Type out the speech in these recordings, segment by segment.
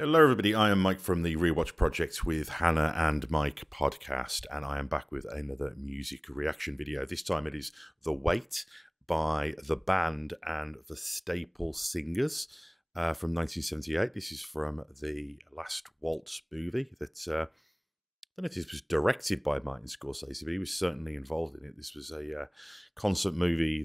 Hello, everybody. I am Mike from the Rewatch Project with Hannah and Mike podcast, and I am back with another music reaction video. This time it is The Weight by The Band and the Staple Singers uh, from 1978. This is from the Last Waltz movie that uh, I don't know if this was directed by Martin Scorsese, but he was certainly involved in it. This was a uh, concert movie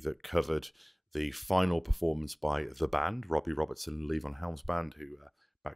that covered the final performance by The Band, Robbie Robertson and Levon Helm's band, who uh,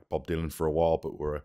Bob Dylan for a while, but were a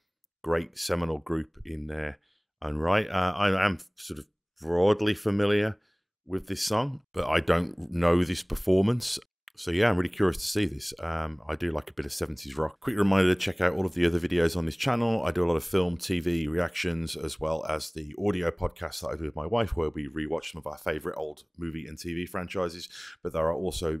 great seminal group in their own right. Uh, I am sort of broadly familiar with this song, but I don't know this performance. So yeah, I'm really curious to see this. Um, I do like a bit of 70s rock. Quick reminder to check out all of the other videos on this channel. I do a lot of film, TV reactions, as well as the audio podcast that I do with my wife, where we rewatch some of our favorite old movie and TV franchises. But there are also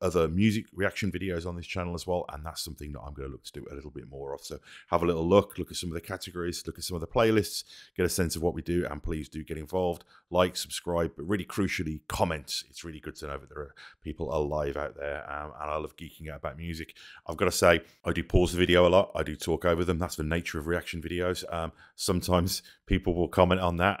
other music reaction videos on this channel as well, and that's something that I'm going to look to do a little bit more of. So have a little look, look at some of the categories, look at some of the playlists, get a sense of what we do, and please do get involved, like, subscribe, but really crucially, comment. It's really good to know that there are people alive out there um, and I love geeking out about music. I've got to say, I do pause the video a lot. I do talk over them. That's the nature of reaction videos. Um, sometimes people will comment on that,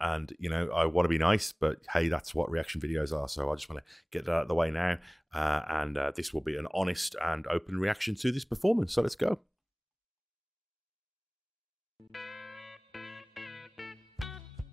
and you know, I want to be nice, but hey, that's what reaction videos are. So I just want to get that out of the way now, uh, and uh, this will be an honest and open reaction to this performance. So let's go.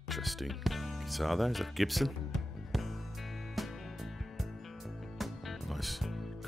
Interesting guitar there. Is that Gibson?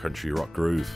Country rock groove.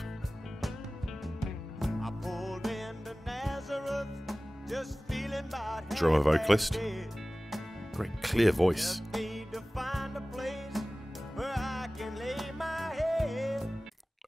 Drummer vocalist. Great clear voice.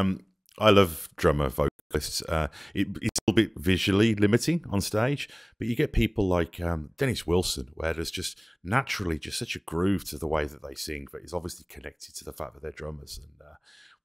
Um, I love drummer vocalists. Uh, it, it's a little bit visually limiting on stage, but you get people like um, Dennis Wilson, where there's just naturally just such a groove to the way that they sing, but it's obviously connected to the fact that they're drummers. And uh,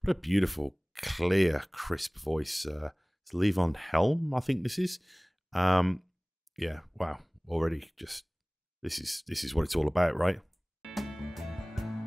what a beautiful, clear, crisp voice. Uh, it's Levon Helm, I think this is. Um, yeah, wow. Already just this is this is what it's all about, right?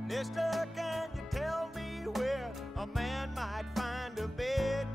Mister, can you tell me where a man might find a bed?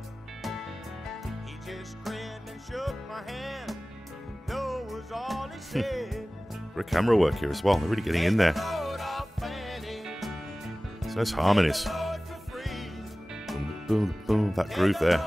He just grinned and shook my hand. No was all he said. Great camera work here as well. They're really getting in there. So nice harmonies boom, boom, that groove there.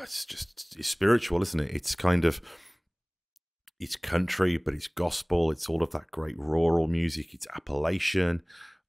It's just it's spiritual, isn't it? It's kind of it's country, but it's gospel. It's all of that great rural music. It's Appalachian.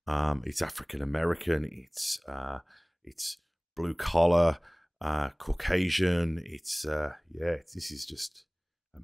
Um, it's African American. It's uh, it's blue collar, uh, Caucasian. It's uh, yeah. This is just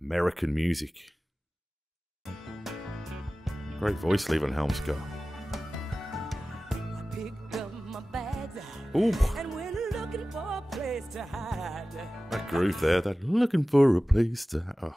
American music. Great voice Levon Helm's got. Ooh. That groove there, that looking for a place to oh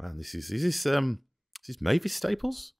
man, this is is this um is this Mavis Staples?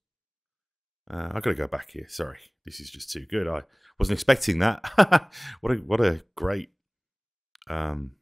Uh, I gotta go back here. Sorry, this is just too good. I wasn't expecting that. what a what a great um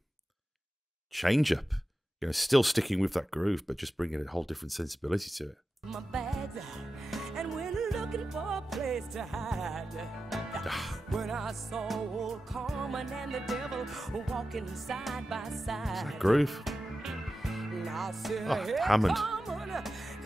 change up you know, still sticking with that groove, but just bringing a whole different sensibility to it. My bags, and when looking for a place to hide. when I saw old Carmen and the devil walking side by side. that groove? Said, oh, hey, Hammond.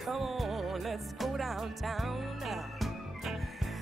Come on, let's go downtown.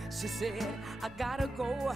She said, I gotta go,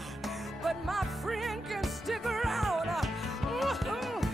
but my friend can stick around.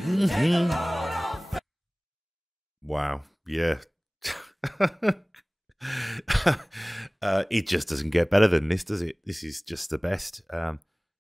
Mm-hmm. Wow. Yeah. uh, it just doesn't get better than this, does it? This is just the best. Um,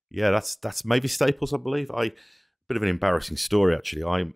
yeah, that's that's Mavis Staples, I believe. I bit of an embarrassing story actually. I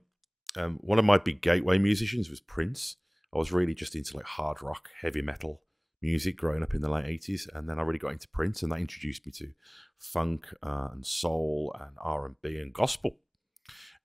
um, one of my big gateway musicians was Prince. I was really just into like hard rock, heavy metal music growing up in the late eighties, and then I really got into Prince, and that introduced me to funk uh, and soul and R and B and gospel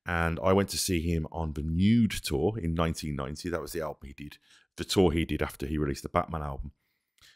and I went to see him on the Nude tour in 1990. That was the album he did, the tour he did after he released the Batman album.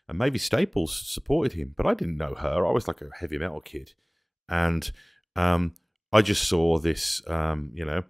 And Mavis Staples supported him, but I didn't know her. I was like a heavy metal kid, and um, I just saw this, um, you know,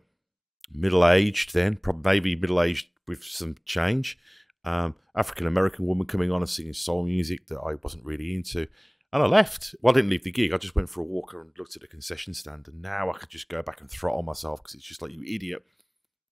middle aged then, probably maybe middle aged with some change, Um, African American woman coming on and singing soul music that I wasn't really into. And I left. Well, I didn't leave the gig. I just went for a walk and looked at the concession stand. And now I could just go back and throttle myself because it's just like, you idiot.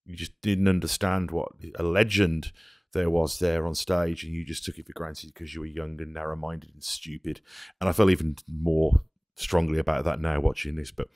You just didn't understand what a legend there was there on stage and you just took it for granted because you were young and narrow minded and stupid. And I feel even more strongly about that now watching this. But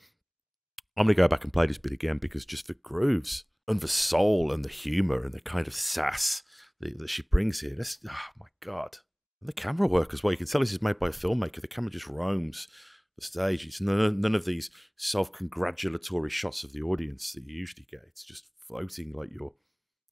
I'm going to go back and play this bit again because just the grooves and the soul and the humor and the kind of sass that, that she brings here. This, oh my God. And the camera work as well. You can tell this is made by a filmmaker. The camera just roams the stage. It's none, none of these self congratulatory shots of the audience that you usually get. It's just floating like you're,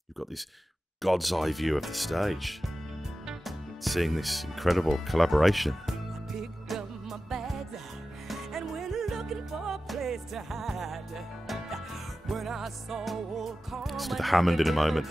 you've got this God's eye view of the stage. Seeing this incredible collaboration. It's with the Hammond in a moment.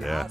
Yeah.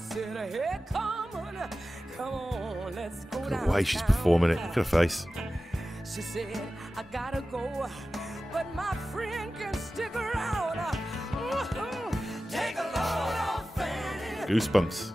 Look at the way she's performing it. Look at her face. She said, I gotta go, but my friend can stick around. Goosebumps.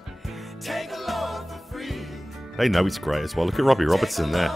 They know he's great as well. Look at Robbie Robertson there.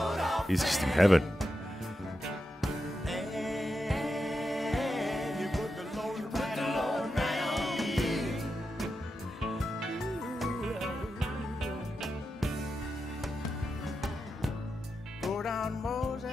He's just in heaven.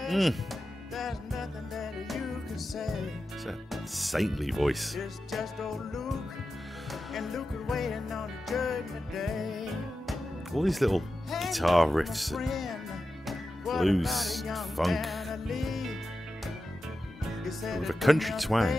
Mm. There's nothing that you can say. It's a saintly voice. All these little guitar riffs, blues, funk, with a country twang.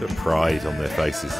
The pride on their faces.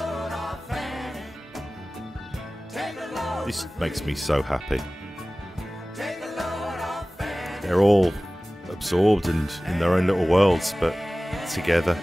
This makes me so happy. They're all absorbed and in their own little worlds, but together.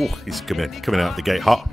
Oh, he's coming coming out the gate hot.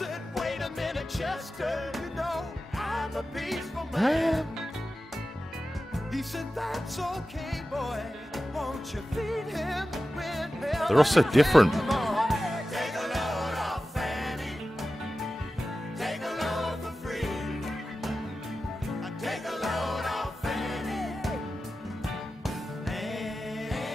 Said, wait a minute, Chester, you know I'm a peaceful man. He said, that's okay, boy. Won't you feed him They're all so different.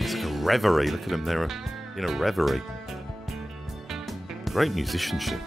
It's like a reverie. Look at them, they're in a reverie. Great musicianship.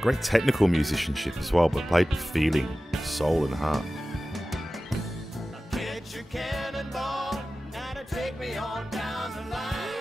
Great technical musicianship as well, but played with feeling, soul, and heart.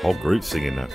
Whole group singing that.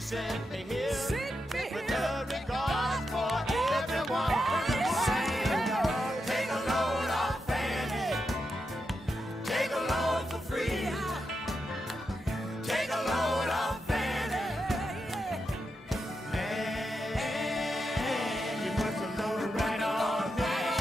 Sent me here sent me with here. regards for everyone. Take a load off Fanny. Take a load for free. Take a load off Fanny.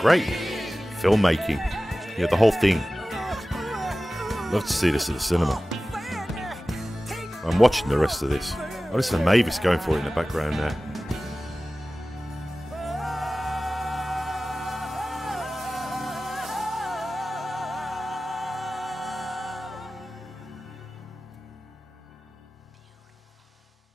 Great filmmaking. Yeah, the whole thing. Love to see this at the cinema. I'm watching the rest of this. Oh, listen to Mavis going for it in the background there.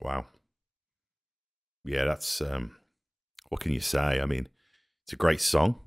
Wow. Yeah, that's um what can you say? I mean, it's a great song.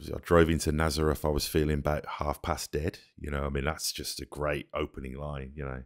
I drove into Nazareth, I was feeling about half past dead. You know, I mean, that's just a great opening line, you know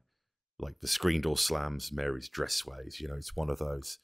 like the screen door slams, Mary's dress sways. You know, it's one of those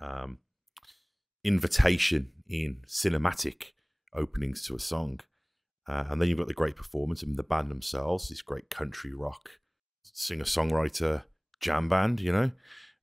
um, invitation in cinematic openings to a song. Uh, and then you've got the great performance. I mean, the band themselves, this great country rock singer songwriter jam band, you know.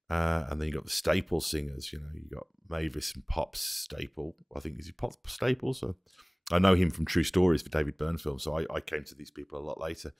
Uh, and then you've got the staple singers, you know. you've got Mavis and Pops Staple. I think is he Pop Staples or I know him from True Stories for David Byrne film, so I, I came to these people a lot later.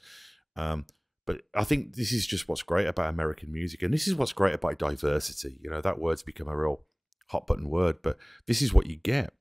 Um, but I think this is just what's great about American music, and this is what's great about diversity. You know, that word's become a real hot button word, but this is what you get.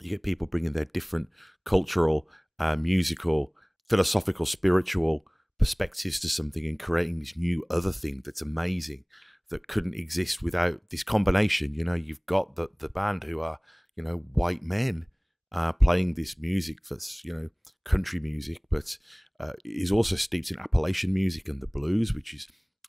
You get people bringing their different cultural, uh, musical, philosophical, spiritual perspectives to something and creating this new other thing that's amazing that couldn't exist without this combination. You know, you've got the the band who are you know white men uh, playing this music that's you know country music, but uh, is also steeped in Appalachian music and the blues, which is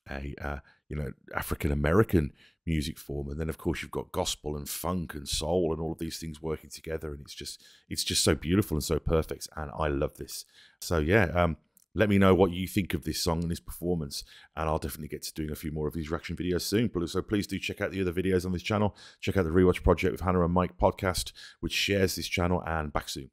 a uh, you know African American music form, and then of course you've got gospel and funk and soul and all of these things working together, and it's just it's just so beautiful and so perfect, and I love this. So yeah, um, let me know what you think of this song and this performance, and I'll definitely get to doing a few more of these reaction videos soon. So please do check out the other videos on this channel. Check out the Rewatch Project with Hannah and Mike podcast, which shares this channel, and back soon.